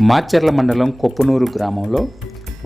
మాచర్ల మండలం కొప్పునూరు గ్రామంలో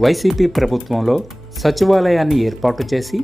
వైసీపీ ప్రభుత్వంలో సచివాలయాన్ని ఏర్పాటు చేసి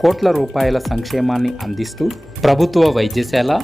కోట్ల రూపాయల సంక్షేమాన్ని అందిస్తూ ప్రభుత్వ వైద్యశాల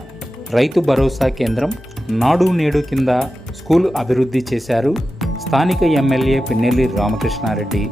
రైతు భరోసా కేంద్రం నాడు నేడు కింద స్కూల్ అభివృద్ధి చేశారు స్థానిక ఎమ్మెల్యే పిన్నెల్లి రామకృష్ణారెడ్డి.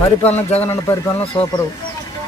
పరిపాలన జగనన్న పరిపాలన సూపరు.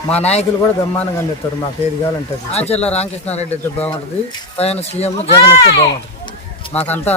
మా నాయకులు కూడా బ్రహ్మాండంగా అందిస్తారు. మాకు ఏది కావాలంటే. ఆచర్ల రామకృష్ణారెడ్డి అయితే బాగుంటుంది. పైన సీఎం జగన్ వస్తే బాగుంటుంది. మాకంతా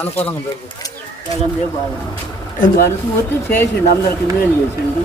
అనుకూలంగా జరుగుతుంది. చేసిండు. అందరికి మేలు చేసిండు.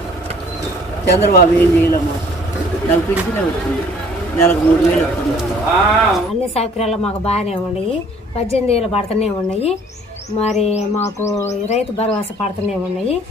చంద్రబాబు ఏం చేయలేము నాకు పింఛనే వచ్చింది. నెలకు మూడు వేలు వస్తుంది. అన్ని సౌకర్యాలు మాకు బాగానే ఉన్నాయి. పద్దెనిమిది వేలు పడుతూనే ఉన్నాయి. మరి మాకు రైతు భరోసా పడుతూనే ఉన్నాయి.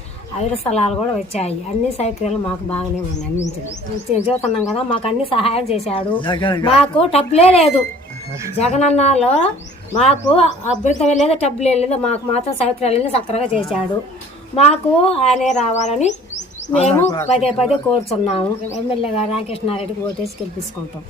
ఐదు స్థలాలు కూడా వచ్చాయి. అన్ని సౌకర్యాలు మాకు బాగానే ఉన్నాయి అందించింది చూస్తున్నాం కదా మాకు అన్ని సహాయం చేశాడు. మాకు టబ్బులే లేదు. జగనన్నలో మాకు అభ్యంతరం లేదు టబ్బులే లేదు మాకు మాత్రం సౌకర్యాలన్నీ సక్రమంగా చేశాడు. మాకు ఆయనే రావాలని మేము పదే పదే కోరుతున్నాము ఎమ్మెల్యే గారు రామకృష్ణారెడ్డికి ఓటేసి గెలిపించుకుంటాం.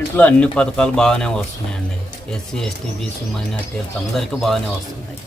ఇంట్లో అన్ని పథకాలు బాగానే వస్తున్నాయండి. ఎస్సీ ఎస్టీ బీసీ మైనార్టీలకు అందరికీ బాగానే వస్తున్నాయి.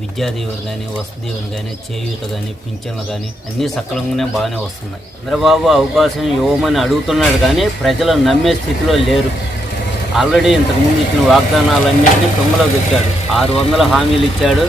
విద్యా కానీ వసతి కానీ చేయూత కానీ పింఛన్లు కానీ అన్నీ సక్రమంగానే బాగానే వస్తున్నాయి. చంద్రబాబు అవకాశం ఇవ్వమని అడుగుతున్నాడు కానీ ప్రజలు నమ్మే స్థితిలో లేరు. ఆల్రెడీ ఇంతకుముందు ఇచ్చిన వాగ్దానాలన్నింటినీ తుమ్మలో పెట్టాడు. ఆరు వందల హామీలు ఇచ్చాడు.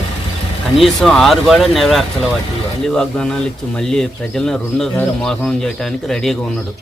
కనీసం ఆరు కూడా నెరవేర్చలే వాటి మళ్ళీ వాగ్దానాలు ఇచ్చి మళ్ళీ ప్రజలను రెండోసారి మోసం చేయడానికి రెడీగా ఉన్నాడు.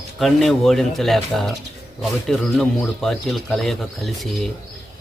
ఒక్కడిని ఓడించలేక ఒకటి రెండు మూడు పార్టీలు కలయిక కలిసి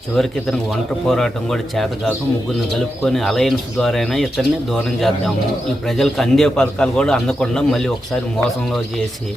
చివరికి ఇతనికి ఒంటరి పోరాటం కూడా చేతగాక ముగ్గురిని కలుపుకొని అలయన్స్ ద్వారానే ఇతన్ని దూరం చేద్దాము. ఈ ప్రజలకు అందే పథకాలు కూడా అందకుండా మళ్ళీ ఒకసారి మోసంలో చేసి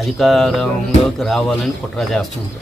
అధికారంలోకి రావాలని కుట్ర చేస్తుంది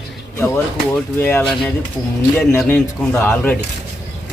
ఎవరికి ఓటు వేయాలనేది ముందే నిర్ణయించుకుంటారు ఆల్రెడీ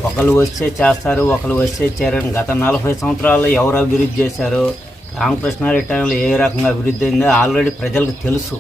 ఒకరు వస్తే చేస్తారు ఒకరు వస్తే చేరని గత నలభై సంవత్సరాల్లో ఎవరు అభివృద్ధి చేశారు? రామకృష్ణారెడ్డి టైంలో ఏ రకంగా అభివృద్ధి అయిందో ఆల్రెడీ ప్రజలకు తెలుసు.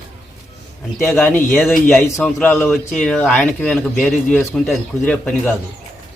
అంతేగాని ఏదో ఈ ఐదు సంవత్సరాల్లో వచ్చి ఆయనకి వెనక బేరీజ్ వేసుకుంటే అది కుదిరే పని కాదు.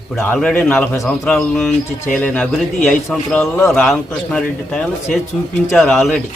ఇప్పుడు ఆల్రెడీ నలభై సంవత్సరాల నుంచి చేయలేని అభివృద్ధి ఐదు సంవత్సరాల్లో రామకృష్ణారెడ్డి టైంలో చేసి చూపించారు ఆల్రెడీ.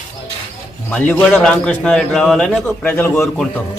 మళ్ళీ కూడా రామకృష్ణారెడ్డి రావాలని ప్రజలు కోరుకుంటారు.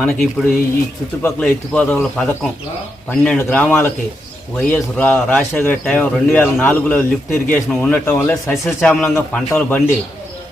మనకి ఇప్పుడు ఈ చుట్టుపక్కల ఎత్తిపోతల పథకం పన్నెండు గ్రామాలకి వైఎస్ రా రాజశేఖర టైం రెండు వేల నాలుగులో లిఫ్ట్ ఇరిగేషన్ ఉండటం వల్ల సస్యశ్యామలంగా పంటలు బండి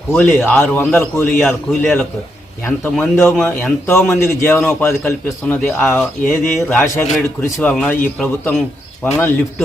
కూలి ఆరు వందల కూలి ఇవ్వాలి కూలీలకు ఎంతమందో ఎంతోమందికి ఎంతో మందికి జీవనోపాధి కల్పిస్తున్నది ఆ ఏది రాజశేఖర రెడ్డి కృషి వలన ఈ ప్రభుత్వం వలన లిఫ్ట్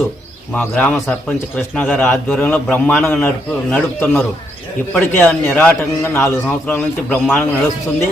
మా గ్రామ సర్పంచ్ కృష్ణ గారి ఆధ్వర్యంలో బ్రహ్మాండంగా నడుపు నడుపుతున్నారు. ఇప్పటికే నిరాటంగా నాలుగు సంవత్సరాల నుంచి బ్రహ్మాండంగా నడుస్తుంది.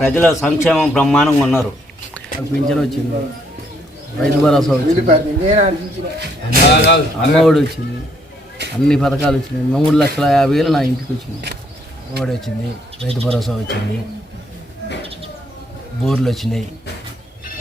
ప్రజల సంక్షేమం బ్రహ్మాండంగా ఉన్నారు. వచ్చింది. రైతు భరోసా వచ్చింది. అమ్మఒడి వచ్చింది. అన్ని పథకాలు వచ్చినాయి. మూడు లక్షల యాభై వేలు నా ఇంటికి వచ్చింది. ఓడి వచ్చింది. రైతు భరోసా వచ్చింది. బోర్లు వచ్చినాయి.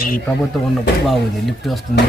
ఈ ప్రభుత్వం ఉన్నప్పుడు బాగుంది. లిఫ్ట్ వస్తుంది.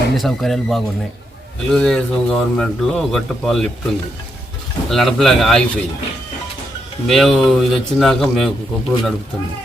అన్ని సౌకర్యాలు బాగున్నాయి. తెలుగుదేశం గవర్నమెంట్లో గొట్టపాలు లిఫ్ట్ ఉంది. నడపలేక ఆగిపోయింది. మేము ఇది వచ్చినాక మేము కొప్పుడు నడుపుతున్నాం.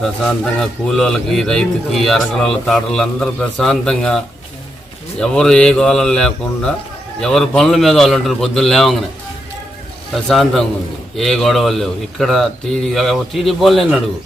ప్రశాంతంగా కూలోళ్ళకి రైతుకి అరకలోళ్ళ తాటలు అందరూ ప్రశాంతంగా ఎవరు ఏ గోళం లేకుండా ఎవరు పనుల మీద వాళ్ళు ఉంటారు పొద్దున్న లేవంగానే. ప్రశాంతంగా ఉంది. ఏ గొడవలు లేవు. ఇక్కడ టీడీ టీడీపీ వాళ్ళని అడుగు.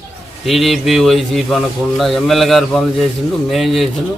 టీడీపీ వైసీపీ అనకుండా ఎమ్మెల్యే గారు పనులు చేసిండు మేము చేసిండు.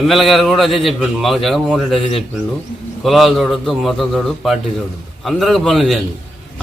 ఎమ్మెల్యే గారు కూడా అదే చెప్పిండు. మాకు జగన్మోహన్ రెడ్డి అదే చెప్పిండు. కులాలు చూడొద్దు మతం చూడొద్దు పార్టీ చూడొద్దు. అందరికి పనులు చేయండి.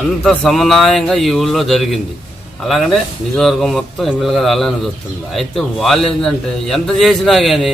అంత సమన్వయంగా ఈ ఊళ్ళో జరిగింది. అలాగనే నిజవర్గం మొత్తం ఎమ్మెల్యే గారు అలానే చూస్తుంది అయితే వాళ్ళు ఏంటంటే ఎంత చేసినా కానీ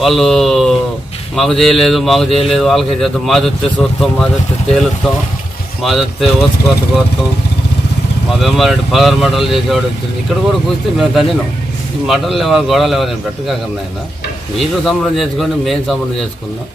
వాళ్ళు మాకు చేయలేదు మాకు చేయలేదు వాళ్ళకే చేద్దాం. మాదొత్తే చూస్తాం మాదొత్తే తేలుస్తాం. మాదొత్తే ఓసుకోత కోస్తాం మా బెమ్మారెడ్డి పదహారు మటలు చేసేవాడు వచ్చింది ఇక్కడ కూడా కూస్తే మేము తనినాం ఈ మటలు లేవా గొడవలు లేవా నేను పెట్టకాకన్నా ఆయన. మీరు సంబరం చేసుకోండి మేము సంబరం చేసుకుందాం.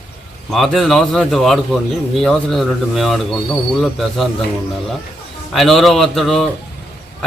మాతో ఏదైనా అవసరం అయితే వాడుకోండి. మీ అవసరం ఏదంటే మేము వాడుకుంటాం ఊళ్ళో ప్రశాంతంగా ఉండాలా. ఆయన ఎవరో వస్తాడు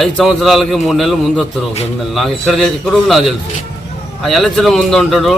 ఐదు సంవత్సరాలకి మూడు నెలలు ముందు వస్తారు ఒక ఎమ్మెల్యే నాకు ఇక్కడ ఇక్కడ నాకు తెలుసు. ఆ ఎలక్షన్ ముందు ఉంటాడు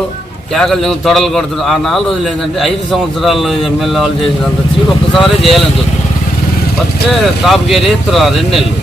కేకలు తొడలు కొడతాడు ఆ నాలుగు రోజులు ఏంటంటే ఐదు సంవత్సరాలు ఎమ్మెల్యే వాళ్ళు చేసినంత చీడు ఒక్కసారి చేయాలని చూస్తారు ఫస్టే టాప్ గేర్ ఎత్తురు రెండు నెలలు.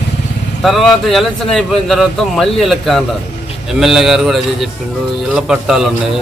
తర్వాత ఎలక్షన్ అయిపోయిన తర్వాత మళ్ళీ ఇలా అన్నారు ఎమ్మెల్యే గారు కూడా అదే చెప్పిండు ఇళ్ళ పట్టాలు ఉన్నాయి.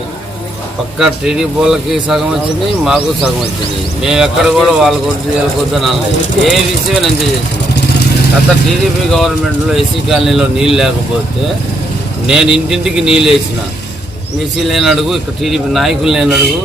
పక్క టీడీపీ వాళ్ళకి సగం వచ్చింది మాకు సగం వచ్చింది. మేము ఎక్కడ కూడా వాళ్ళ కొద్ది వీళ్ళ కొద్ది అనలేదు ఏ విషయం ఎంజాయ్ చేసినాం గత టీడీపీ గవర్నమెంట్లో ఎస్సీ కాలనీలో నీళ్ళు లేకపోతే నేను ఇంటింటికి నీళ్ళు వేసిన. మెస్సీ లేని అడుగు ఇక్కడ టీడీపీ నాయకులు లేని అడుగు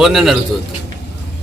ఓర్నే అడుగుతుంది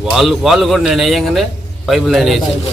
వాళ్ళు వాళ్ళు కూడా నేను వేయంగానే పైపు లైన్ వేసాను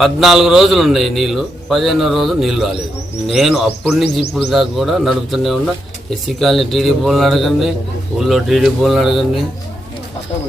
పద్నాలుగు రోజులు ఉన్నాయి నీళ్ళు. పదిహేను రోజులు నీళ్ళు రాలేదు. నేను అప్పటి నుంచి ఇప్పుడు దాకా కూడా నడుపుతూనే ఉన్నా. ఎస్సీ కాలనీ టీడీపీ వాళ్ళని అడగండి ఊళ్ళో టీడీపీ వాళ్ళని అడగండి.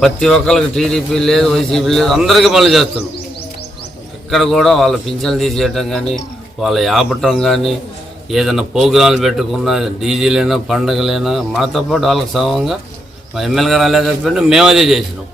ప్రతి ఒక్కరికి టీడీపీ లేదు వైసీపీ లేదు అందరికీ పనులు చేస్తున్నాం. ఎక్కడ కూడా వాళ్ళ పింఛన్లు తీసేయటం కానీ వాళ్ళ యాపటం కానీ ఏదైనా ప్రోగ్రాంలు పెట్టుకున్నా డీజీలైనా పండగలైనా మాతో పాటు వాళ్ళకి సమంగా మా ఎమ్మెల్యే గారు అలా చెప్పండి మేము అదే చేసినాం.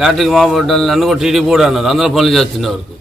లాటరీకి మాపడ్డాను నన్ను కూడా టీడీ కూడా అన్నారు. అందరూ పనులు చేస్తున్నారు వరకు.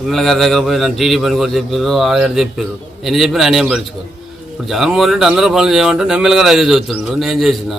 ఎమ్మెల్యే గారి దగ్గర పోయి నన్ను టీడీ పని కూడా చెప్పారు ఆడ చెప్పారు నేను చెప్పిన ఆయన ఏం పడుచుకోరు ఇప్పుడు జగన్మోహన్ రెడ్డి అందరూ పనులు చేయమంటే ఎమ్మెల్యే గారు అదే చూస్తుండ్రు. నేను చేసిన.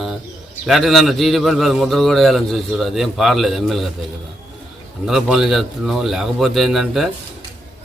లేకపోతే నన్ను టీడీ పని పెద్ద ముద్ర కూడా వేయాలని చూసారు అదేం పారలేదు ఎమ్మెల్యే గారి దగ్గర. అందరూ పనులు చేస్తున్నాం. లేకపోతే ఏంటంటే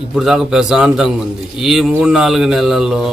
ఇప్పుడు దాకా ప్రశాంతంగా ఉంది. ఈ మూడు నాలుగు నెలల్లో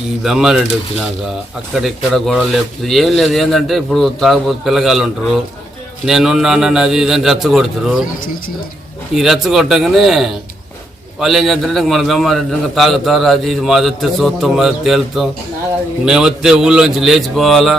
ఈ బెమ్మారెడ్డి వచ్చినాక అక్కడిక్కడ గొడవలు లేకపోతే ఏం లేదు. ఏంటంటే ఇప్పుడు తాగబోతు పిల్లగాళ్ళు ఉంటారు. నేనున్నానని అది ఇదని రెచ్చగొడతారు ఈ రెచ్చగొట్టగానే వాళ్ళు ఏం చేస్తారంటే మన బ్రహ్మారెడ్డి తాగుతారు. అది ఇది మాది వస్తే చూస్తాం మాది తేలుతాం. మేము వస్తే ఊళ్ళోంచి లేచిపోవాలా?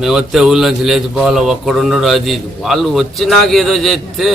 మేము వస్తే ఊళ్ళోంచి లేచిపోవాలా? ఒక్కడున్నాడు అది ఇది. వాళ్ళు వచ్చినాక ఏదో చేస్తే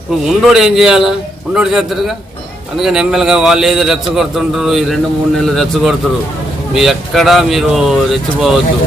ఇప్పుడు ఉండోడు ఏం చేయాలా? ఉండోడు చేస్తారుగా అందుకని ఎమ్మెల్యేగా వాళ్ళు ఏదో రెచ్చగొడుతుంటారు ఈ రెండు మూడు నెలలు రెచ్చగొడతారు మీరు ఎక్కడా మీరు రెచ్చిపోవద్దు.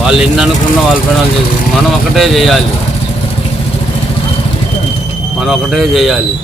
వాళ్ళు ఎన్ని అనుకున్నా వాళ్ళ పనులు చేసి మనం ఒకటే చేయాలి. మనం ఒకటే చేయాలి.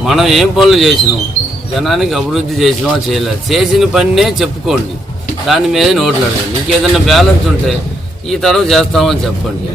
మనం ఏం పనులు చేసినాం? జనానికి అభివృద్ధి చేసినామా చేయలేదు. చేసిన పనినే చెప్పుకోండి. దాని మీద నోట్లు అడగండి. మీకు బ్యాలెన్స్ ఉంటే ఈ తరం చేస్తామని చెప్పండి.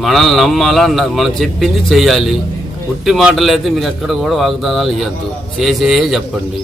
మనల్ని నమ్మాలా? మనం చెప్పింది చేయాలి. ఉట్టి మాటలు అయితే మీరు ఎక్కడ కూడా వాగ్దానాలు ఇవ్వద్దు చేసేయే చెప్పండి.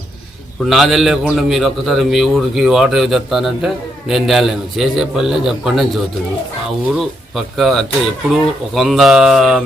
ఇప్పుడు నాదే లేకుండా మీరు ఒక్కసారి మీ ఊరికి వాటర్ తెస్తానంటే నేను తేలేను చేసే పనులే చెప్పండి అని చెబుతాడు ఆ ఊరు పక్క అంటే ఎప్పుడు ఒక వంద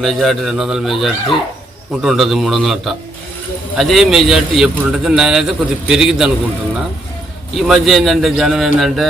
మెజార్టీ రెండు వందల మెజార్టీ ఉంటుంటుంది మూడు వందలట అదే మెజార్టీ ఎప్పుడు ఉంటుంది నేనైతే కొద్దిగా పెరిగిద్ది అనుకుంటున్నా. ఈ మధ్య ఏంటంటే జనం ఏంటంటే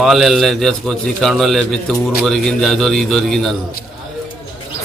వాళ్ళని తీసుకొచ్చి కండలు లేపిస్తే ఊరు దొరికింది అది దొరికి ఇది ఒరిగింది అన్నారు.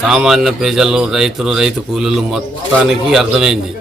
సామాన్య ప్రజలు రైతులు రైతు కూలీలు మొత్తానికి అర్థమైంది.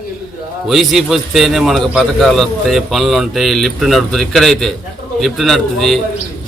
వైసీపీ వస్తేనే మనకు పథకాలు వస్తాయి పనులు ఉంటాయి లిఫ్ట్ నడుపుతారు ఇక్కడైతే. లిఫ్ట్ నడుతుంది.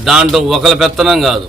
దాంట్లో ఒకళ్ళ పెత్తనం కాదు.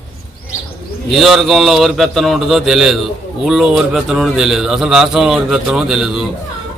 నియోజకవర్గంలో ఎవరి పెత్తనం ఉంటుందో తెలియదు. ఊళ్ళో ఎవరి పెత్తనం ఉంటుందో తెలియదు. అసలు రాష్ట్రంలో ఎవరి పెత్తనో తెలియదు.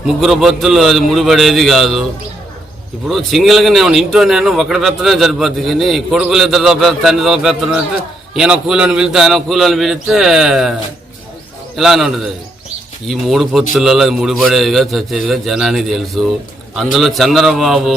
ముగ్గురు భక్తులు అది ముడిపడేది కాదు. ఇప్పుడు సింగిల్గా నేను ఇంట్లో నేను ఒకటి పెత్తనే సరిపోద్ది. కానీ కొడుకులు ఇద్దరితో తండ్రితో పెత్తనం అయితే ఈయన కూలని పిలితే ఆయన కూలని పిలిస్తే ఇలానే ఉంటుంది. అది ఈ మూడు పొత్తులలో అది ముడిపడేదిగా చచ్చేదిగా జనానికి తెలుసు. అందులో చంద్రబాబు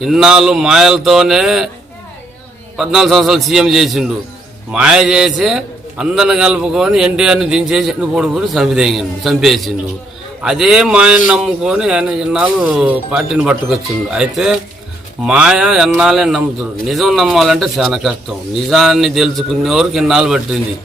ఇన్నాళ్ళు మాయలతోనే పద్నాలుగు సంవత్సరాలు సీఎం చేసిండు. మాయ చేసి అందరిని కలుపుకొని ఎన్టీఆర్ని దించేసి పొడి పొడి చంపిదేయండు చంపేసిండు. అదే మాయను నమ్ముకొని ఆయన ఇన్నాళ్ళు పార్టీని పట్టుకొచ్చిండు. అయితే మాయ ఎన్నాళ్ళే నమ్ముతారు. నిజం నమ్మాలంటే చాలా కష్టం. నిజాన్ని తెలుసుకునేవారికి ఇన్నాళ్ళు పట్టింది.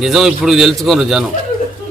నిజం ఇప్పుడు తెలుసుకున్నారు జనం.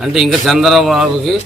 అంటే ఇంకా చంద్రబాబుకి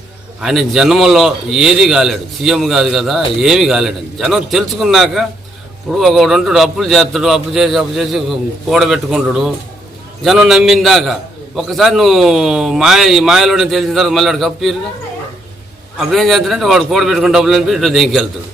ఆయన జన్మలో ఏది కాలేడు. సీఎం కాదు కదా ఏమి కాలేడు జనం తెలుసుకున్నాక ఇప్పుడు ఒకడు ఉంటాడు అప్పులు చేస్తాడు అప్పు చేసి అప్పు చేసి కూడబెట్టుకుంటాడు. జనం నమ్మిందాక ఒకసారి నువ్వు మాయ మాయలోనే తెలిసిన తర్వాత మళ్ళీ వాడికి అప్పు అప్పుడు ఏం చేస్తాడంటే వాడు కూడబెట్టుకుని డబ్బులు అనిపి ఇటు దేనికి వెళ్తాడు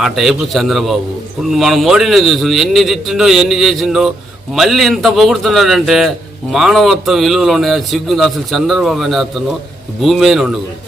ఆ టైపు చంద్రబాబు. ఇప్పుడు మన మోడీని చూసిండు ఎన్ని తిట్టిండో ఎన్ని చేసిండో మళ్ళీ ఇంత పొగుడుతున్నాడంటే మానవత్వం విలువలు ఉన్నాయి సిగ్గు అసలు చంద్రబాబు అనే అతను భూమి మీద ఉండకూడదు.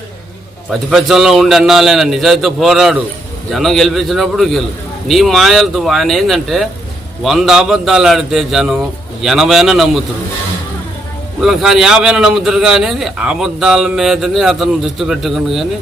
ప్రతిపక్షంలో ఉండి అన్నాలేన నిజాయితీ పోరాడు. జనం గెలిపించినప్పుడు గెలు. నీ మాయలతో ఆయన ఏంటంటే వంద అబద్ధాలు ఆడితే జనం ఎనభైనా నమ్ముతారు. కానీ యాభైనా నమ్ముతారు కానీ అబద్ధాల మీదనే అతను దృష్టి పెట్టుకుని కానీ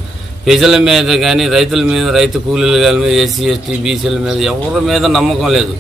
ప్రజల మీద కానీ రైతుల మీద రైతు కూలీల మీద ఎస్సీ ఎస్టీ బీసీల మీద ఎవరి మీద నమ్మకం లేదు.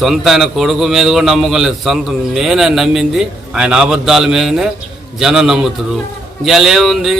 సొంత ఆయన కొడుకు మీద కూడా నమ్మకం లేదు. సొంత మెయిన్ ఆయన నమ్మింది ఆయన అబద్ధాల మీదనే జనం నమ్ముతారు. ఇవాళ ఏముంది?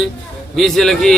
బీసీలకి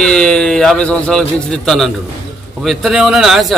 యాభై సంవత్సరాలకు పెంచి ఇస్తానంటాడు. ఒక ఇత్తనేమోనని ఆశ.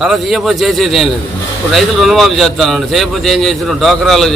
తర్వాత చేయకపోతే చేసేది ఏం లేదు. ఇప్పుడు రైతులు రుణమాఫీ చేస్తానండి చేయకపోతే ఏం చేసారు డోకరాలు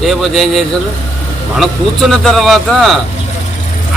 చేయకపోతే ఏం చేశారు మనం కూర్చున్న తర్వాత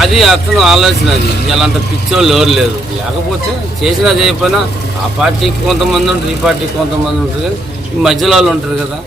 అది అతను ఆలోచన. అది ఇలాంత పిచ్చోళ్ళు ఎవరు లేరు. లేకపోతే చేసినా చేయకపోయినా ఆ పార్టీకి కొంతమంది ఉంటారు ఈ పార్టీకి కొంతమంది ఉంటారు కానీ ఈ మధ్యలో వాళ్ళు ఉంటారు కదా.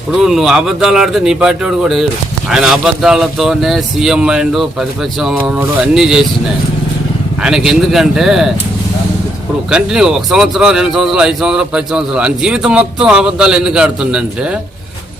ఇప్పుడు నువ్వు అబద్ధాలు ఆడితే నీ పార్టీ వాడు కూడా వేయడు. ఆయన అబద్ధాలతోనే సీఎం అయిండు ప్రతిపక్షంలో ఉన్నాడు అన్నీ చేసినాయి ఆయనకి ఎందుకంటే ఇప్పుడు కంటిన్యూ ఒక సంవత్సరం రెండు సంవత్సరాలు ఐదు సంవత్సరాలు పది సంవత్సరాలు. ఆయన జీవితం మొత్తం అబద్ధాలు ఎందుకు ఆడుతుందంటే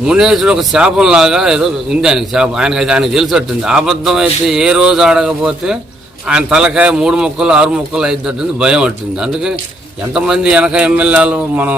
మునేసుడు ఒక శాపం లాగా ఏదో ఉంది ఆయనకి శాపం. ఆయనకి అయితే ఆయనకు తెలిసట్టుంది అబద్ధం అయితే ఏ రోజు ఆడకపోతే ఆయన తలకాయ మూడు ముక్కలు ఆరు ముక్కలు అయిద్దట్టుంది భయం పట్టింది అందుకే ఎంతమంది వెనక ఎమ్మెల్యేలు మనం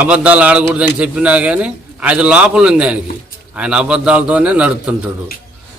అబద్ధాలు ఆడకూడదని చెప్పినా కానీ అది లోపల ఉంది ఆయనకి. ఆయన అబద్ధాలతోనే నడుపుతుంటాడు.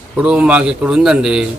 ఇప్పుడు మాకు ఇక్కడ ఉందండి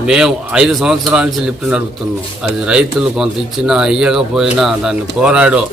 మేము ఐదు సంవత్సరాల నుంచి లిఫ్ట్ నడుపుతున్నాం. అది రైతులు కొంత ఇచ్చినా అయ్యకపోయినా దాన్ని పోరాడో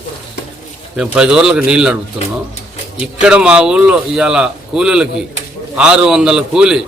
మేము పది ఊర్లకు నీళ్ళు నడుపుతున్నాం. ఇక్కడ మా ఊళ్ళో ఇవాళ కూలీలకి ఆరు వందల కూలి.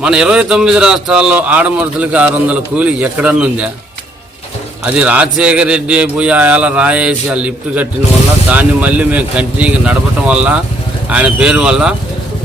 మన ఇరవై తొమ్మిది రాష్ట్రాల్లో ఆడమరుతులకి ఆరు వందల కూలి ఎక్కడన్నా ఉందా? అది రాజశేఖర రెడ్డి పోయి అలా రాయేసి ఆ లిఫ్ట్ కట్టిన వల్ల దాన్ని మళ్ళీ మేము కంటిన్యూగా నడపటం వల్ల ఆయన పేరు వల్ల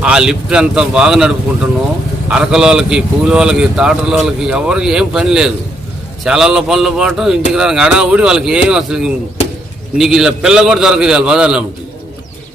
ఆ లిఫ్ట్ అంతా బాగా నడుపుకుంటున్నాం. అరకలోళ్ళకి కూలోళ్ళకి తాటలోళ్ళకి ఎవరికి ఏం పని లేదు. చాలల్లో పనులు పోవటం ఇంటికి రాని అడా వాళ్ళకి ఏం అసలు నీకు ఇలా పిల్ల కూడా దొరకదు వాళ్ళు బదాలు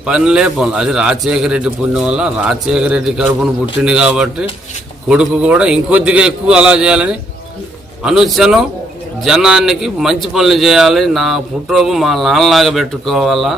పనులే పనులు. అది రాజశేఖర రెడ్డి పుణ్యం వల్ల రాజశేఖర రెడ్డి కడుపును పుట్టింది కాబట్టి కొడుకు కూడా ఇంకొద్దిగా ఎక్కువ అలా చేయాలని అనుచనం జనానికి మంచి పనులు చేయాలి. నా పుట్రోగు మా నాన్నలాగా పెట్టుకోవాలా.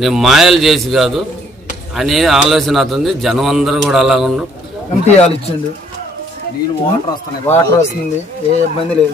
నేను మాయలు చేసి కాదు అనే ఆలోచన అవుతుంది జనం అందరూ కూడా అలా ఉండరు ఎంపీ వాళ్ళు ఇచ్చిండు. నీళ్ళు వాటర్ వస్తున్నాయి. వాటర్ వస్తుంది. ఏ ఇబ్బంది లేదు.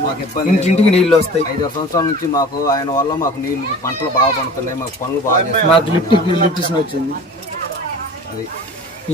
ఇంటింటికి నీళ్ళు వస్తాయి. ఐదు సంవత్సరాల నుంచి మాకు ఆయన వల్ల మాకు నీళ్ళు పంటలు బాగా పండుతున్నాయి. మాకు పనులు బాగా మాకు లిఫ్ట్ లిఫ్టిషన్ వచ్చింది.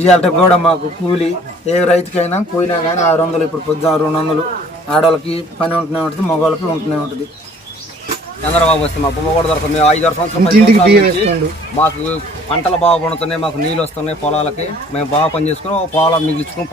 ఇవాళ కూడా మాకు కూలి. ఏ రైతుకైనా పోయినా కానీ ఆరు వందలు ఇప్పుడు పొద్దున రెండు వందలు. ఆడవాళ్ళకి పని ఉంటూనే ఉంటుంది మగవాళ్ళకి ఉంటూనే ఉంటుంది. చంద్రబాబు వస్తే మా బొమ్మ కూడా దొరకదు. మేము ఐదు ఆరు సంవత్సరాలు మాకు పంటలు బాగా పండుతున్నాయి మాకు నీళ్ళు వస్తున్నాయి పొలాలకి. మేము బాగా పని చేసుకుని ఒక పొలం మిగిల్చుకుని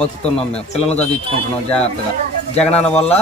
బతుకుతున్నాం మేము. పిల్లల్ని చదివించుకుంటున్నాం జాగ్రత్తగా. జగనన్న వల్ల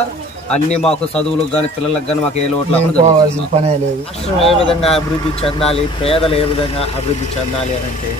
అన్ని మాకు చదువులకు కానీ పిల్లలకు కానీ మాకు ఏ లోటు రాష్ట్రం ఏ విధంగా అభివృద్ధి చెందాలి పేదలు ఏ విధంగా అభివృద్ధి చెందాలి అని అంటే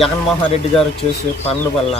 జగన్మోహన్ రెడ్డి గారు చేసే పనుల వల్ల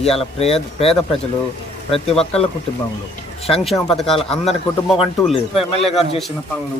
ఇవాళ పేద పేద ప్రజలు ప్రతి ఒక్కళ్ళ కుటుంబంలో. సంక్షేమ పథకాలు అందరి కుటుంబం అంటూ లేదు. ఎమ్మెల్యే గారు చేసిన పనులు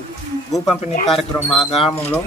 భూ పంపిణీ కార్యక్రమం మా గ్రామంలో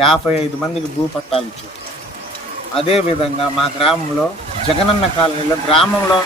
యాభై ఐదు మందికి భూ పట్టాలు ఇచ్చారు. అదేవిధంగా మా గ్రామంలో జగనన్న కాలనీలో గ్రామంలో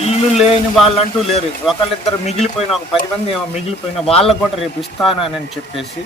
ఇల్లు లేని వాళ్ళంటూ లేరు. ఒకళ్ళిద్దరు మిగిలిపోయిన ఒక పది మంది ఏమో మిగిలిపోయిన వాళ్ళకు కూడా రేపు ఇస్తానని చెప్పేసి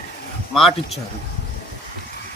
మాటిచ్చారు.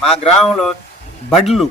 మా గ్రామంలో బడులు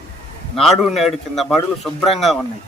నాడు నేడు కింద బడులు శుభ్రంగా ఉన్నాయి.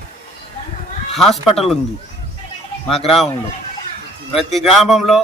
హాస్పిటల్ ఉంది. మా గ్రామంలో. ప్రతి గ్రామంలో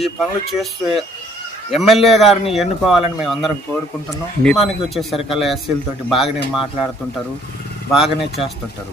ఈ పనులు చేస్తే ఎమ్మెల్యే గారిని ఎన్నుకోవాలని మేము అందరం కోరుకుంటున్నాం. మనకి వచ్చేసరికల్లా ఎస్సీలతోటి బాగానే మాట్లాడుతుంటారు బాగానే చేస్తుంటారు.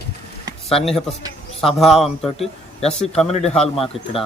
సన్నిహిత స్వభావంతో ఎస్సీ కమ్యూనిటీ హాల్ మాకు ఇక్కడ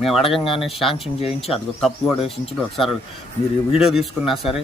మేము అడగంగానే శాంక్షన్ చేయించి అది కప్పు కూడా వేసించి ఒకసారి మీరు వీడియో తీసుకున్నా సరే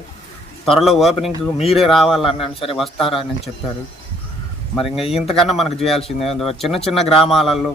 త్వరలో ఓపెనింగ్కి మీరే రావాలన్నా సరే వస్తారా అని చెప్పారు. మరి ఇంకా ఇంతకన్నా మనకు చేయాల్సిందే. చిన్న చిన్న గ్రామాలలో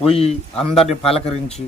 పోయి అందరిని పలకరించి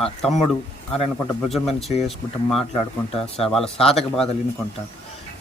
ఆ తమ్ముడు అని అనుకుంటా భుజం మీద చేసుకుంటా మాట్లాడుకుంటా వాళ్ళ సాధక బాధలు ఎన్నుకుంటా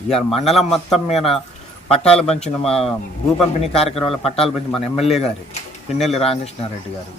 ఇవాళ మండలం మొత్తం మీద పట్టాలు పంచిన మా భూ పంపిణీ కార్యక్రమంలో పట్టాలు పంచిన మన ఎమ్మెల్యే గారు పిన్నెల్లి రామకృష్ణారెడ్డి గారు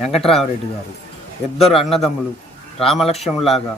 వెంకట్రామరెడ్డి గారు ఇద్దరు అన్నదమ్ములు రామలక్ష్యంలాగా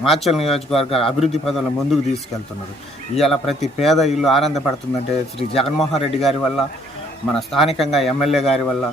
మాచల్ నియోజకవర్గ అభివృద్ధి పదంలో ముందుకు తీసుకెళ్తున్నారు. ఇవాళ ప్రతి పేద ఇల్లు ఆనందపడుతుందంటే శ్రీ జగన్మోహన్ రెడ్డి గారి వల్ల మన స్థానికంగా ఎమ్మెల్యే గారి వల్ల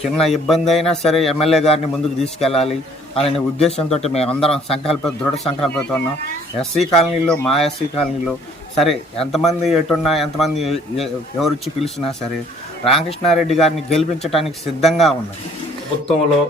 చిన్న ఇబ్బంది అయినా సరే ఎమ్మెల్యే గారిని ముందుకు తీసుకెళ్ళాలి అనే ఉద్దేశంతో మేము అందరం సంకల్ప దృఢ సంకల్పంతో ఉన్నాం. ఎస్సీ కాలనీలో మా ఎస్సీ కాలనీలో సరే ఎంతమంది ఎటున్నా ఎంతమంది ఎ- ఎవరొచ్చి పిలిచినా సరే రామకృష్ణారెడ్డి గారిని గెలిపించడానికి సిద్ధంగా ఉన్నది ప్రభుత్వంలో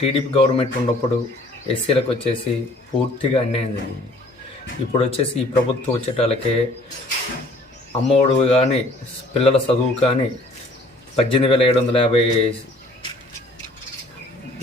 టీడీపీ గవర్నమెంట్ ఉన్నప్పుడు ఎస్సీలకు వచ్చేసి పూర్తిగా అన్యాయం జరిగింది. ఇప్పుడు వచ్చేసి ఈ ప్రభుత్వం వచ్చేటాలకే అమ్మఒడు కానీ పిల్లల చదువు కానీ పద్దెనిమిది వేల ఏడు వందల యాభై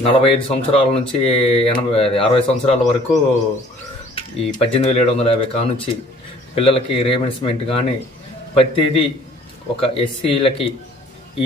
నలభై ఐదు సంవత్సరాల నుంచి ఎనభై అరవై సంవత్సరాల వరకు ఈ పద్దెనిమిది వేల ఏడు వందల యాభై కానుంచి పిల్లలకి రేమెన్స్మెంట్ కానీ ప్రతిదీ ఒక ఎస్సీలకి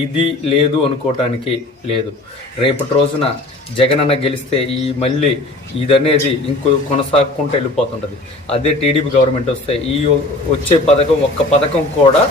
ఇది లేదు అనుకోవటానికి లేదు. రేపటి రోజున జగనన్న గెలిస్తే ఈ మళ్ళీ ఇదనేది ఇంకో కొనసాగుకుంటూ వెళ్ళిపోతుంటుంది. అదే టీడీపీ గవర్నమెంట్ వస్తే ఈ వచ్చే పథకం ఒక్క పథకం కూడా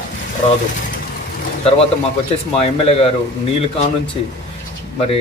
రాదు. తర్వాత మాకు వచ్చేసి మా ఎమ్మెల్యే గారు నీళ్ళు కానుంచి మరి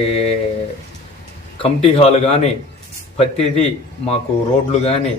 కమిటీ హాల్ కానీ ప్రతిదీ మాకు రోడ్లు కానీ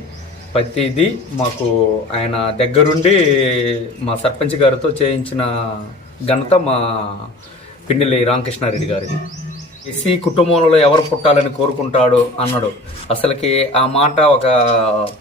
ప్రతిదీ మాకు ఆయన దగ్గరుండి మా సర్పంచ్ గారితో చేయించిన ఘనత మా పిన్నెల్లి రామకృష్ణారెడ్డి గారిది. ఎస్సీ కుటుంబంలో ఎవరు పుట్టాలని కోరుకుంటాడు అన్నాడు. అసలుకి ఆ మాట ఒక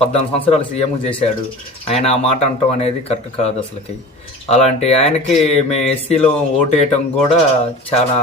పద్నాలుగు సంవత్సరాలు సీఎం చేశాడు. ఆయన ఆ మాట అనటం అనేది కరెక్ట్ కాదు అసలుకి. అలాంటి ఆయనకి మేము ఎస్సీలో ఓటేయటం కూడా చాలా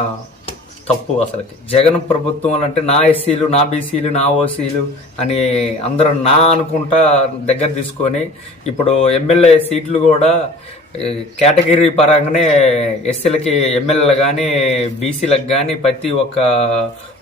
తప్పు అసలుకి. జగన్ ప్రభుత్వం అంటే నా ఎస్సీలు నా బీసీలు నా ఓసీలు అని అందరూ నా అనుకుంటా దగ్గర తీసుకొని ఇప్పుడు ఎమ్మెల్యే సీట్లు కూడా కేటగిరీ పరంగానే ఎస్సీలకి ఎమ్మెల్యేలు కానీ బీసీలకు కానీ ప్రతి ఒక్క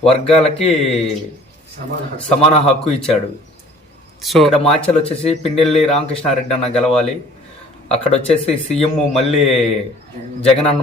వర్గాలకి సమాన హక్కు. ఇచ్చాడు. సో ఇక్కడ మార్చలు వచ్చేసి పిన్నెల్లి రామకృష్ణారెడ్డి అన్న గెలవాలి. అక్కడ వచ్చేసి సీఎం మళ్ళీ జగన్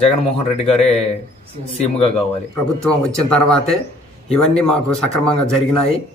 జగన్మోహన్ రెడ్డి గారే సీఎంగా కావాలి. ప్రభుత్వం వచ్చిన తర్వాతే ఇవన్నీ మాకు సక్రమంగా జరిగినాయి.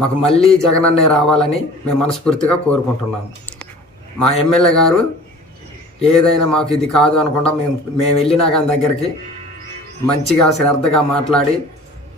మాకు మళ్ళీ జగనన్నే రావాలని మేము మనస్ఫూర్తిగా కోరుకుంటున్నాము మా ఎమ్మెల్యే గారు ఏదైనా మాకు ఇది కాదు అనుకుంటా మేము మేము వెళ్ళినా కానీ దగ్గరికి మంచిగా శ్రద్ధగా మాట్లాడి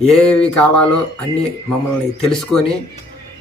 ఏవి కావాలో అన్నీ మమ్మల్ని తెలుసుకొని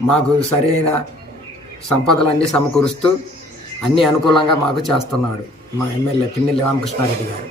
మాకు సరైన సంపదలన్నీ సమకూరుస్తూ అన్నీ అనుకూలంగా మాకు చేస్తున్నాడు మా ఎమ్మెల్యే పిన్నెల్లి రామకృష్ణారెడ్డి గారు.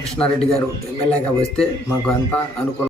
కృష్ణారెడ్డి గారు ఎమ్మెల్యేగా వస్తే మాకు అంతా అనుకూలం